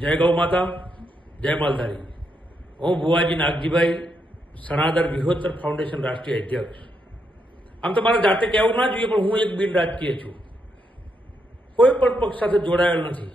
જય ગૌ માતા, જય માલધારી. હું ભુવાજી નાગજીભાઈ સનાદર વિહોત્તર ફાઉન્ડેશન રાષ્ટ્રીય અધ્યક્ષ. આમ તો મારે જાતે કહેવું ના જોઈએ, પણ હું એક બિન રાજકીય છું. કોઈ પણ પક્ષ સાથે જોડાયેલ નથી.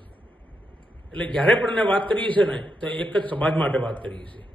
એટલે જ્યારે પણ મેં વાત કરીએ છે ને, તો એક જ સમાજ માટે વાત કરીએ છીએ.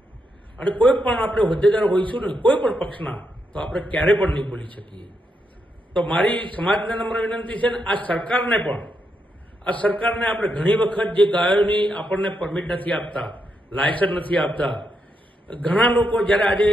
અને કોઈ પણ આપણે હોદ્દેદાર હોઈશું ને કોઈ પણ પક્ષના, તો આપણે ક્યારે પણ નહીં બોલી શકીએ. તો મારી સમાજને નમ્ર વિનંતી છે ને, આ સરકારને પણ આ સરકારને આપણે ઘણી વખત જે ગાયોની આપણને પરમિટ નથી આપતા લાયસન્સ નથી આપતા, ઘણા લોકો જ્યારે આજે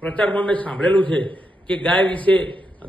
પ્રચારમાં મેં સાંભળેલું છે કે ગાય વિશે,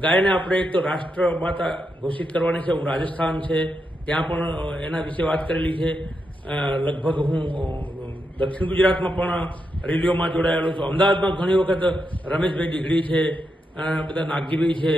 ગાયને આપણે એક તો રાષ્ટ્રમાતા ઘોષિત કરવાની છે, હું રાજસ્થાન છે, ત્યાં પણ એના વિશે વાત કરેલી છે. લગભગ હું દક્ષિણ ગુજરાતમાં પણ રેલીઓમાં જોડાયેલો છું. અમદાવાદમાં ઘણી વખત રમેશભાઈ ડીગડી છે બધા નાગજીભાઈ છે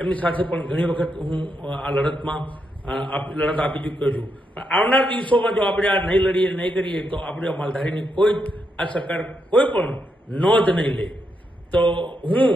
એમની સાથે પણ ઘણી વખત હું આ લડતમાં લડત આપી ચૂક્યો છું. પણ આવનાર દિવસોમાં જો આપણે આ નહીં લડીએ, નહીં કરીએ, તો આપણે માલધારીની કોઈ આ સરકાર કોઈ પણ નોંધ નહીં લે. તો હું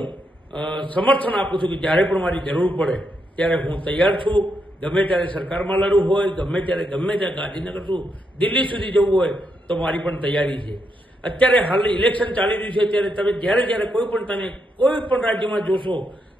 સમર્થન આપું છું કે જ્યારે પણ મારી જરૂર પડે, ત્યારે હું તૈયાર છું. ગમે ત્યારે સરકારમાં લડવું હોય, ગમે ત્યારે, ગમે ત્યાં ગાંધીનગર શું, દિલ્હી સુધી જવું હોય, તો મારી પણ તૈયારી છે. અત્યારે હાલ ઇલેક્શન ચાલી રહ્યું છે, ત્યારે તમે જ્યારે જ્યારે કોઈ પણ તમે કોઈ પણ રાજ્યમાં જોશો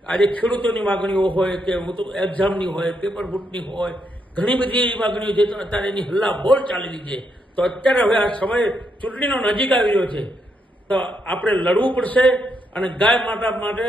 આજે ખેડૂતોની માગણીઓ હોય કે હું એક્ઝામની હોય પેપર ફૂટની હોય, ઘણી બધી એવી માગણીઓ છે તો અત્યારે એની હલ્લા બોલ રહી છે. તો અત્યારે હવે આ સમય ચૂંટણીનો નજીક આવી રહ્યો છે. તો આપણે લડવું પડશે અને ગાય માતા માટે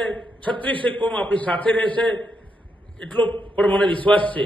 છત્રીસ એકમ આપણી સાથે રહેશે. એટલો પણ મને વિશ્વાસ છે.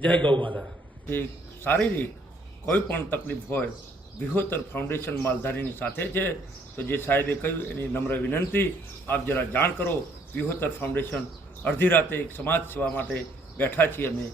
જય ગૌ માતા. શારીરિક કોઈ પણ તકલીફ હોય વિહોતર ફાઉન્ડેશન માલધારીની સાથે છે. તો જે સાહેબે કહ્યું, એની નમ્ર વિનંતી, આપ જરા જાણ કરો બિહોતર ફાઉન્ડેશન અડધી રાતે એક સમાજ સેવા માટે બેઠા છીએ અમે.